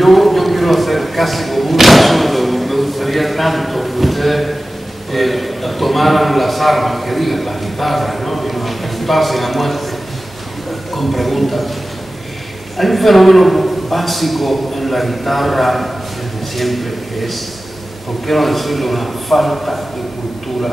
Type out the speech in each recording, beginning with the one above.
yo, yo quiero hacer casi como un resumen, me gustaría tanto que ustedes eh, tomaran las armas, que digan las guitarras, ¿no? y nos pasen a muerte con preguntas. Hay un fenómeno básico en la guitarra desde siempre que es, por qué no decirlo, una falta de cultura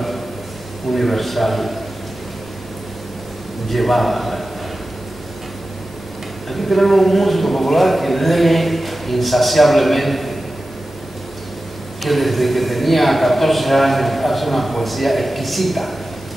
universal llevada Aquí tenemos un músico popular que lee insaciablemente, que desde que tenía 14 años hace una poesía exquisita,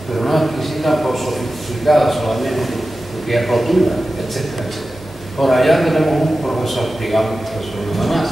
pero no exquisita por sofisticada solamente, porque es rotunda, etcétera, etcétera. Por allá tenemos un profesor, digamos, profesor nada más.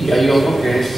Y hay otro que es,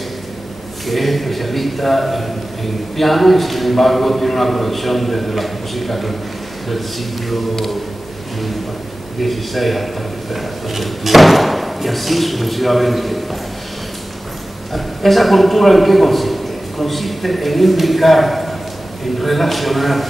que es especialista en, piano y sin embargo tiene una colección desde la música del, siglo 16 hasta, el y así sucesivamente. ¿Esa cultura en qué consiste? Consiste en implicar, en relacionar,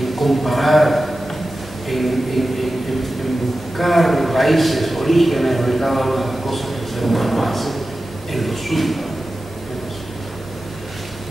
en comparar, en, buscar raíces, orígenes de cada una de las cosas que el ser humano hace en lo suyo.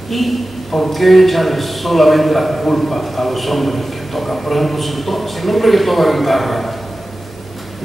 ¿Y por qué echarle solamente la culpa a los hombres que tocan? Por ejemplo, si, el hombre que toca guitarra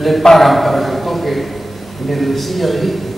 le pagan para que toque medicina de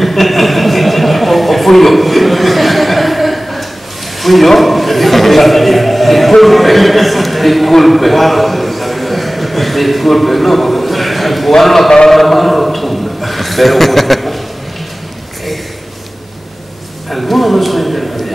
o, o fui yo. Fui yo. Disculpe, disculpe. Disculpe, no, porque en cubano la palabra más rotunda. Pero bueno. Algunos de esos intermediarios,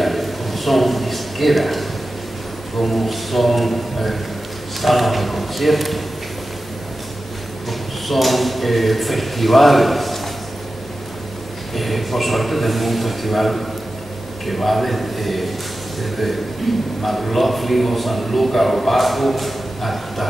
como son eh, salas de conciertos, como son eh, festivales, eh, por suerte tenemos un festival que va desde, desde o San Lucas o Bajo hasta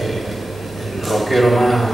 el rockero más,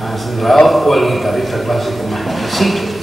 más o el guitarrista clásico más exquisito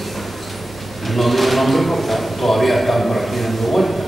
no digo nombre porque todavía están por vueltas.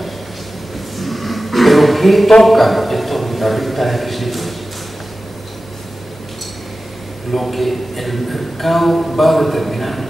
Pero ¿quién toca estos guitarristas exquisitos? Lo que el mercado va determinando.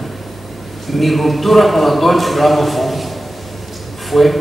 Mi ruptura con la Deutsche Grammophon fue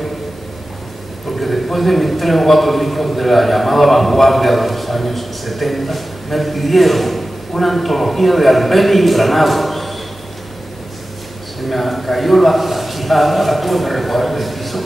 porque después de mis tres o cuatro discos de la llamada vanguardia de los años 70, me pidieron una antología de Albeni y Granados me cayó la, la la tuve que recoger del piso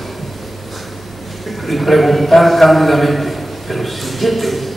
y preguntar cándidamente, pero si Yepes,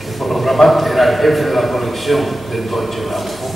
que por otra parte era el jefe de la colección del Deutsche Grammophon,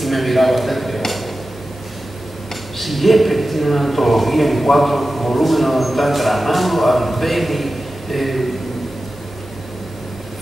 y me miraba desde si Yepes tiene una antología en cuatro volúmenes donde está Granado, Albeni, eh,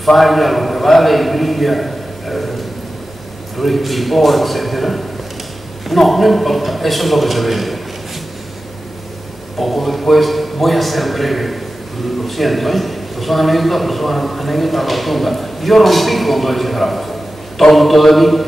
Falla, lo que vale y brilla, eh, Luis Pipó, etcétera, no, no importa, eso es lo que se ve. Poco después, voy a ser breve, lo siento, ¿eh? Pero son anécdotas, pero son anécdotas rotundas. Yo rompí con ese grafo. Tonto de mí,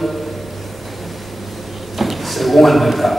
según el mercado.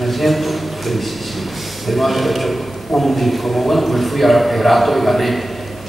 Me siento felicísimo de no haber hecho un disco. Bueno, me fui a Erato y gané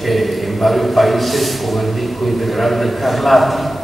eh, en varios países con el disco integral del Carlati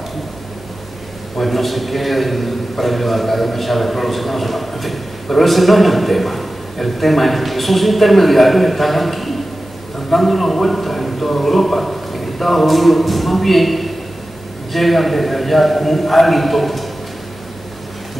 pues no sé qué, el premio de la Academia Chávez, no sé no pero ese no es el tema. El tema es que esos intermediarios están aquí, están dando una vuelta en toda Europa, en Estados Unidos, más bien llegan desde allá un hálito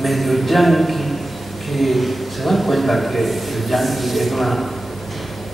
medio yanqui que se dan cuenta que el yanqui es una,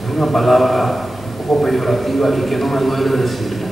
es una palabra un poco peyorativa y que no me duele decirla.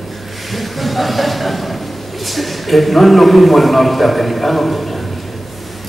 No es lo mismo el norteamericano que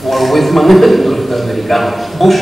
el Whitman es el norteamericano, Bush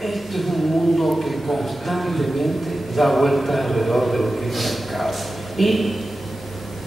Este es un mundo que constantemente da vueltas alrededor de lo que es el mercado. Y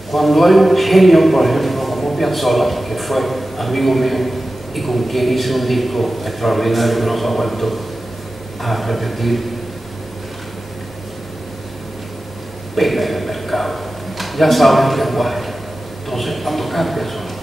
cuando hay un genio, por ejemplo, como Piazzolla, que fue amigo mío, y con quien hice un disco extraordinario que nos ha vuelto a repetir. Pega en el mercado. Ya saben el lenguaje. Entonces, a tocar Piazzolla.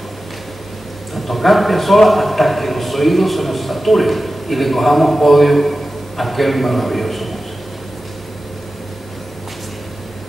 A tocar Piazzolla hasta que los oídos se nos saturen. y le cojamos odio a aquel maravilloso músico.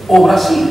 O Brasil,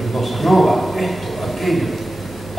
el bossa esto, aquello.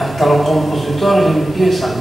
Hasta los compositores empiezan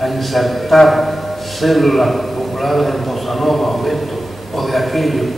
a insertar células populares del bossa nova o de esto o de aquello,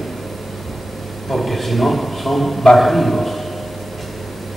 porque si no son barridos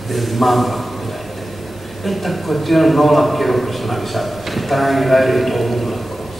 del mapa de la estética. Estas cuestiones no las quiero personalizar, están en el aire de todo el mundo las cosas.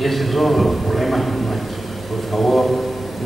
Y ese es uno de los problemas nuestros. Por favor,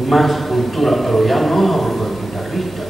más cultura, pero ya no hablo del guitarrista,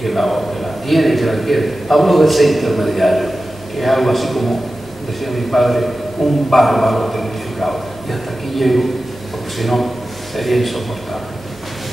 que la, que la tiene, que la quiere. Hablo de ese intermediario, que es algo así como, decía mi padre, un bárbaro tecnificado. Y hasta aquí llego, porque si no, sería insoportable.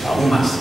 Aún más.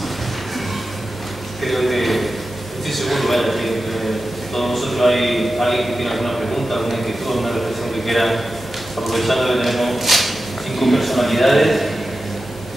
Creo que estoy seguro, vaya, que todos nosotros hay alguien que tiene alguna pregunta, alguna inquietud, alguna reflexión que quiera, aprovechando que tenemos cinco personalidades,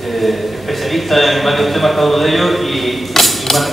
eh, especialistas en varios temas cada uno de ellos y, y, más,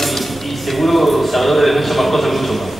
seguro sabedores de muchas más cosas, mucho más.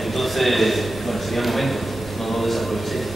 Entonces, bueno, sería el momento, no lo desaprovechéis.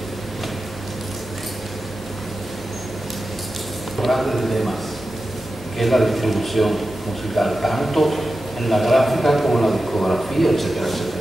grandes dilemas, que es la distribución musical, tanto en la gráfica como en la discografía, etcétera, etcétera.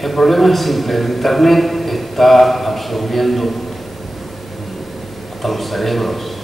El problema es simple, el Internet está absorbiendo hasta los cerebros.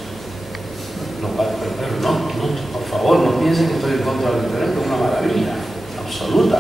Pero no, no, favor, no piensen que estoy en contra del Internet, es una maravilla absoluta.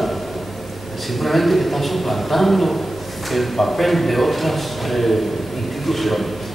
Simplemente que está suplantando el papel de otras eh, instituciones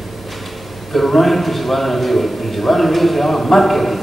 pero no el principal enemigo. El principal enemigo se llama marketing.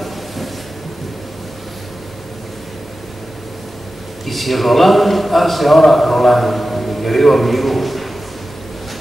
Y si Rolando hace ahora, Rolando, mi querido amigo,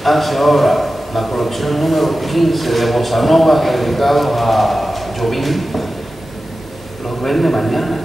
hace ahora la colección número 15 de Bossa Nova dedicados a Jobim, vende mañana.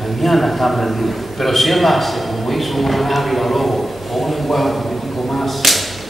Mañana están vendidos. Pero si él hace, como hizo un Ávila Lobo, o un lenguaje un poquito más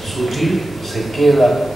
sutil se queda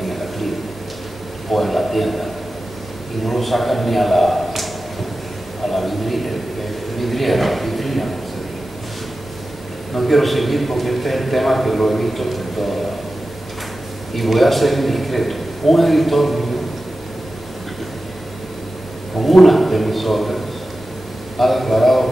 en el atril o en la tienda y no lo sacan ni a la, a la vidriera, vidriera, como se dice. No quiero seguir porque este es el tema que lo he visto en toda y voy a ser indiscreto. Un editor mío, con una de mis obras, ha declarado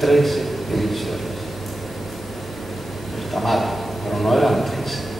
13 ediciones. Está mal, pero no eran 13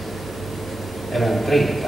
eran 30.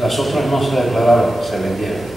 Las otras no se declararon, se vendieron.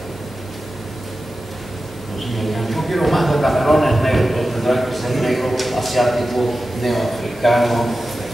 Entonces yo quiero más de camerones negros, tendrá que ser negro, asiático, neoafricano,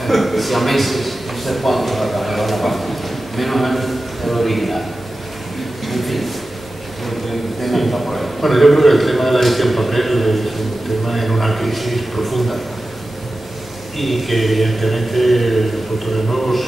siameses, no sé cuántos de aparte, menos el original. Bueno, yo creo que el tema de la edición papel es un tema en una crisis profunda y que evidentemente los autores nuevos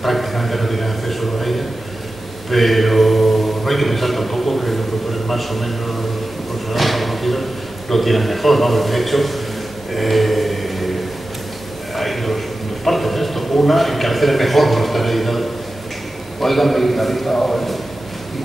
prácticamente no tienen acceso a ella, pero no hay que pensar tampoco que los autores más o menos considerados conocidos lo tienen mejor, ¿no? De hecho, eh, hay dos, dos, partes de esto. Una, en que a es mejor no estar editado. ¿Cuál es la ahora?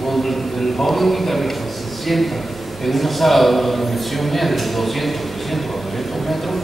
Cuando el, el joven guitarrista se sienta en una sala de una dimensión media de 200, 300, 400 metros,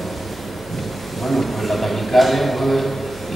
bueno, pues la taquicardia puede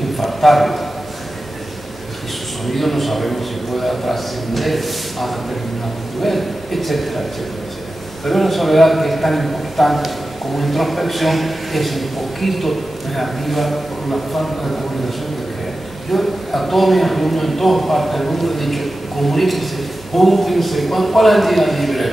infartarlo y su sonido no sabemos si pueda trascender a determinado nivel, etcétera, etcétera, etcétera. Pero una soledad que es tan importante como introspección es un poquito negativa por la falta de comunicación que crea. Yo a todos mis alumnos en todas partes del mundo he dicho, comuníquense, ¿cuál es el día libre?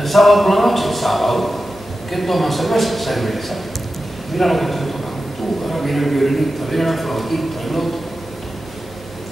¿El sábado por la noche? Sábado. ¿Qué toman cerveza? Cerveza. Mira lo que estoy tomando ahora viene el violinista, viene el flautista, el otro.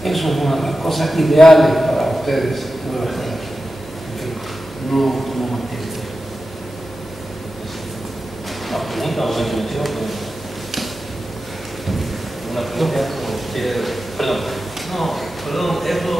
Eso es una de las cosas ideales para ustedes no, no más tiempo. ¿Una pregunta o una? ¿Una pregunta? Perdón. No, perdón, eso, el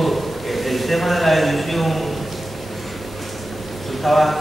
tema de la edición, tú estabas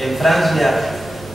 en Francia,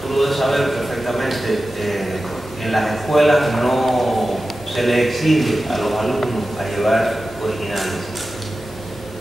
tú lo debes saber perfectamente, eh, en las escuelas no se le exige a los alumnos a llevar originales.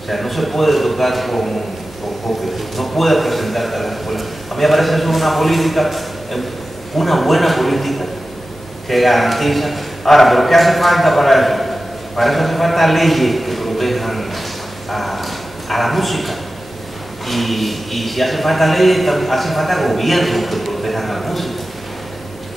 O sea, no se puede tocar con, con copias, no puedes presentarte a la escuela. A mí me parece eso una política, una buena política, que garantiza. Ahora, ¿pero qué hace falta para eso? Para eso hace falta leyes que protejan a, la música. Y, y si hace falta leyes, hace falta gobiernos que protejan la música.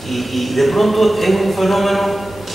Y, y de pronto es un fenómeno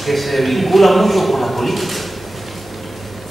que se vincula mucho con la política,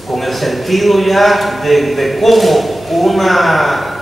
con el sentido ya de, de cómo una,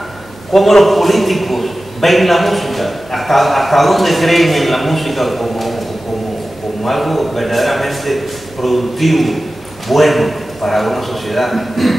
cómo los políticos ven la música, hasta, hasta dónde creen en la música como, como, como algo verdaderamente productivo, bueno para una sociedad,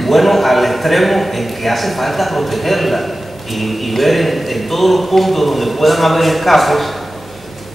bueno al extremo en que hace falta protegerla y, ver en, todos los puntos donde puedan haber escapes,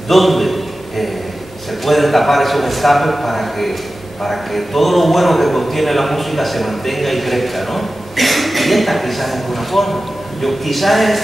donde eh, se pueden tapar esos escapes para que, para que todo lo bueno que contiene la música se mantenga y crezca, ¿no? Y esta quizás es una forma. Yo, quizás es,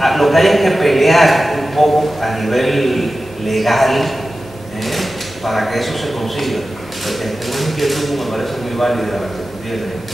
a- lo que hay que pelear un poco a nivel legal ¿eh? Para que eso se consiga. Porque Es una inquietud me parece muy válida la que tú tienes.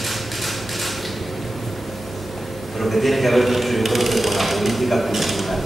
Pero que tiene que ver mucho, yo creo que con la política cultural.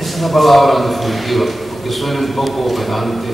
Esa es la palabra definitiva, porque suena un poco pedante,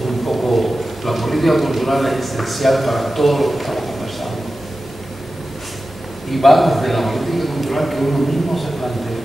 un poco... La política cultural es esencial para todo lo que estamos conversando. Y va desde la política cultural que uno mismo se plantea,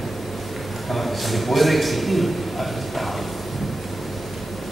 a la que se le puede exigir.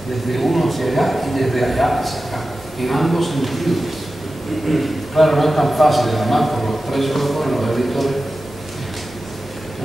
Desde uno hacia allá y desde allá hacia acá, en ambos sentidos. Claro, no es tan fácil, además, por los precios que ponen los editores.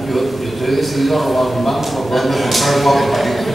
Yo, yo estoy decidido a robar un banco para poder comprar cuatro paquetes.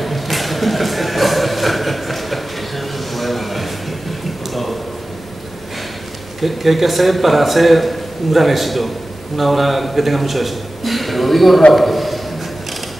¿Qué, qué hay que hacer para hacer un gran éxito? Una obra que tenga mucho éxito. Te lo digo rápido.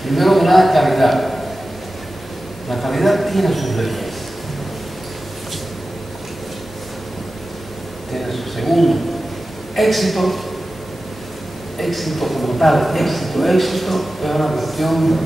Primero que nada, calidad. La calidad tiene sus leyes. Tiene su segundo. Éxito. Éxito como tal. Éxito, éxito es una cuestión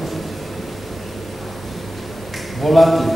volátil.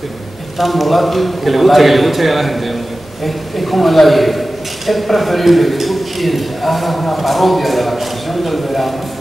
Es tan volátil Que le guste, que le guste a la gente. Es, es como el aire. Es preferible que tú pienses, hagas una parodia de la canción del verano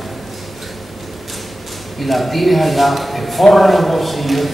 y la tires allá, te forras los bolsillos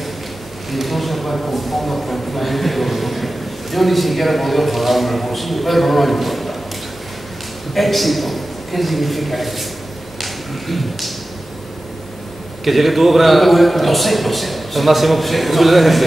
y entonces pues compongas tranquilamente lo que. Yo ni siquiera he podido forrarme los bolsillos, pero no importa. Éxito. ¿Qué significa éxito? Que llegue tu obra Lo sé, lo sé. al máximo posible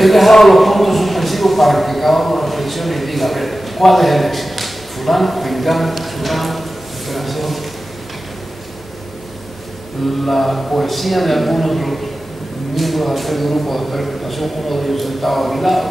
He dejado los puntos suspensivos para que cada uno reflexione y diga, a ver, ¿cuál es el éxito? Fulano, Mengano, Fulano, La poesía de algunos de los miembros de aquel grupo de interpretación, uno de ellos sentado a mi lado,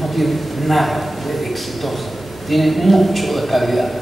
no tiene nada de exitosa, tiene mucho de calidad.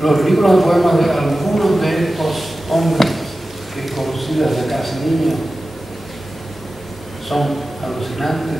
Los libros de poemas de algunos de estos hombres que conocí desde casi niño son alucinantes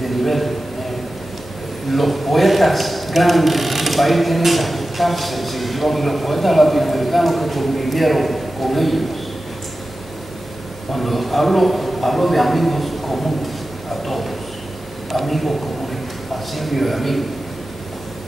de, nivel. Eh, los poetas grandes de este país tienen que al cinturón y los poetas latinoamericanos que convivieron con ellos. Cuando hablo, hablo de amigos comunes, a todos, amigos comunes, así de amigos.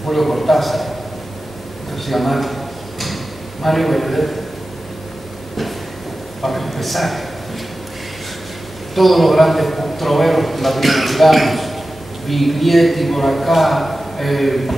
Julio Cortázar, García Márquez, Mario Benedetti, para empezar, todos los grandes troveros latinoamericanos, Viglietti por acá, eh,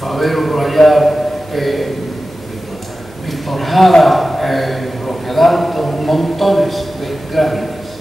Favero por allá, eh, Víctor Jara, eh, Roque Dalton, montones de grandes.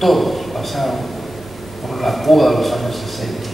Todos pasaron por la Cuba de los años 60 y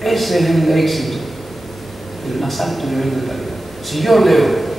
70. Ese es el éxito, el más alto nivel de calidad. Si yo leo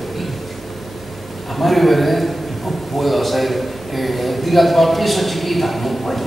a Mario Benedetti, no puedo hacer, eh, tira tu al piso chiquita, no puedo.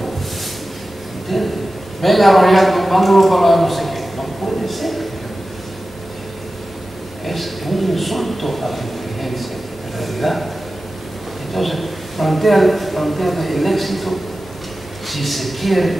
¿Entiendes? Venga, Royato, vámonos para no sé qué. No puede ser. Es a la inteligencia, en realidad. Entonces, plantea, plantea el éxito, si se quiere,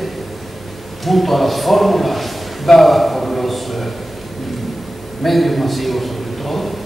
junto a las fórmulas dadas por los eh, medios masivos, sobre todo,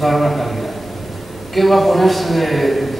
dar una calidad. ¿Qué va a ponerse de-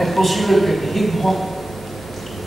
es posible que el hip hop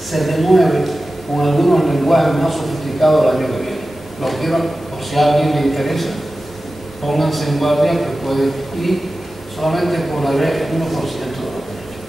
se renueve con algunos lenguajes más sofisticados el año que viene. Lo quieran, o si a alguien le interesa, pónganse en guardia que puede. Y solamente cobraré 1% de los derechos.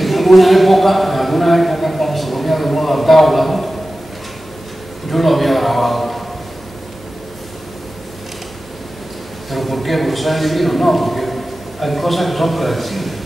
en alguna época, en alguna época cuando se ponía de moda tabla, yo lo había grabado. ¿Pero por qué? ¿Porque soy divino? No, porque hay cosas que son predecibles.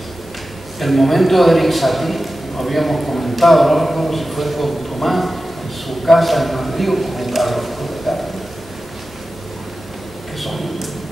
El momento de Eric Satie, lo habíamos comentado, no recuerdo si fue con Tomás, su casa en Madrid, con Carlos Castro, que son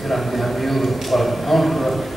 grandes amigos de los cuales me honro, me.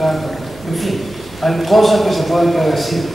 En fin, hay cosas que se pueden predecir.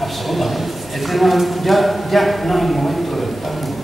Absolutamente. El tema ya, ya no es el momento del tango.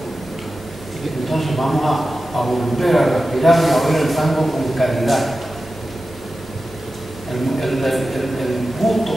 Entonces vamos a, volver a respirar y a ver el tango con calidad. El, el, el, el gusto,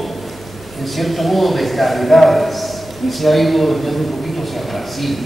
en cierto modo, de calidades, se ha ido desviando un poquito hacia Brasil,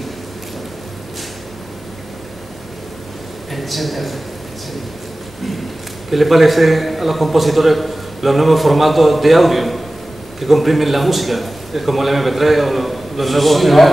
etcétera, etcétera. ¿Qué le parece a los compositores los nuevos formatos de audio que comprimen la música? Es como el MP3 o los, los nuevos... Sí, no, no,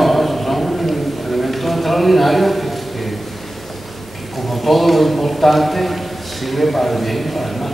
son elementos extraordinarios que, que, que, como todo lo importante, sirve para el bien y para el mal.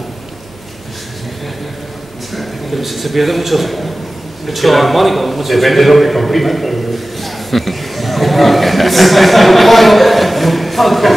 Se, se pierde mucho, mucho armónico. Mucho Depende de lo que compriman. Pero...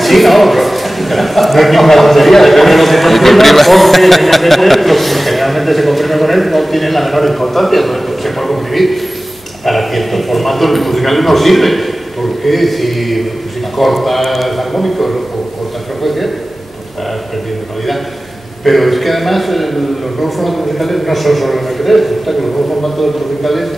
sí, no, no es ninguna tontería, depende de lo que comprima. Porque evidentemente lo que generalmente se comprime con él no tiene la menor importancia, no se puede comprimir. Para ciertos formatos musicales no sirve, porque si, si cortas armónicos o cortas frecuencias, pues estás perdiendo calidad. Pero es que además el, los nuevos formatos musicales no son solo los MP3, resulta que los nuevos formatos musicales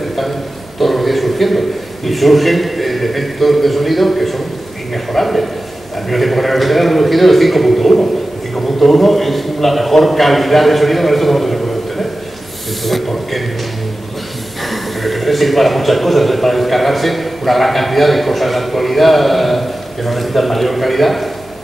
están todos los días surgiendo y surgen elementos de sonido que son inmejorables. Al mismo tiempo que el MP3 ha surgido el 5.1. El 5.1 es la mejor calidad de sonido que en estos momentos se puede obtener. Entonces, ¿por qué? Porque el MP3 sirve para muchas cosas, es para descargarse una gran cantidad de cosas de actualidad que no necesitan mayor calidad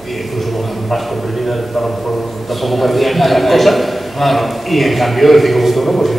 e incluso más comprimidas tampoco perdían gran cosa Claro. y en cambio el 5.1 pues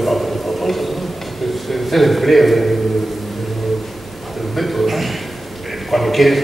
es el empleo. Eh, cuando quieres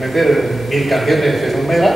meter mil canciones en un mega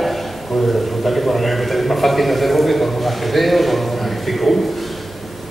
pues resulta que con el MP3 es más fácil hacerlo que con una CD o con una 5.1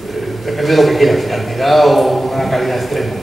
Eh, depende de lo que quieras cantidad o una calidad extrema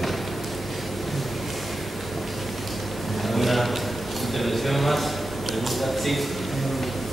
¿Alguna intervención más? ¿Pregunta? Sí.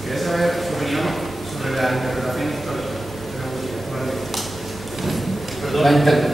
Quería saber su opinión sobre la interpretación histórica la música.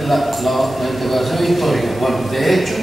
La, la- integración histórica. Bueno, de hecho,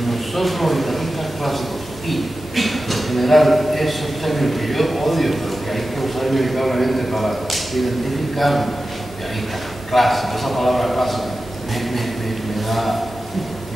nosotros los guitarristas clásicos y en general esos términos que yo odio, pero que hay que usar inevitablemente para identificar, y ahí está, clásico, esa palabra clásica me, me, me, me da,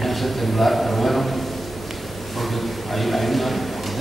me hace temblar, pero bueno, porque hay, hay una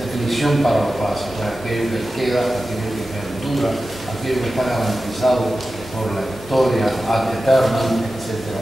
definición para lo clásico, o sea, aquello que queda, aquello que perdura, aquello que está garantizado por la historia ad eternam, etcétera.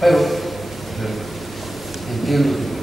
Pero, pero entiendo que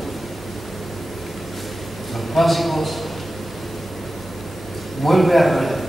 los clásicos vuelve a,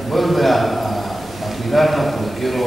vuelve a, a, porque quiero,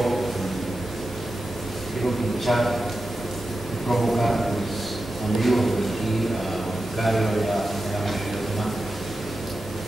quiero pinchar y provocar a mis amigos de aquí, a Carlos y a, y a los demás. Lo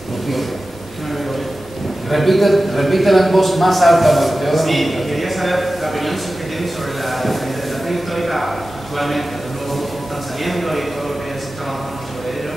quiero. No me digo bien. Repite, repítela en voz más alta para que oigan. Sí, quería saber la opinión que tienen sobre la, interpretación histórica actualmente, los nuevos grupos están saliendo y todo lo que se está avanzando sobre ello.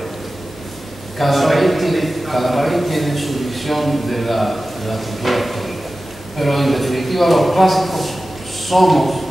Cada país tiene, cada país tiene su visión de la, de la cultura histórica. Pero en definitiva los clásicos somos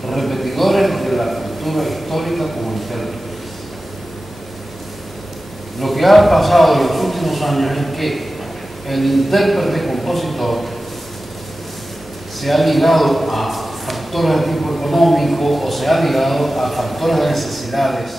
repetidores de la cultura histórica como intérpretes. Lo que ha pasado en los últimos años es que el intérprete compositor se ha ligado a factores de tipo económico o se ha ligado a factores de necesidades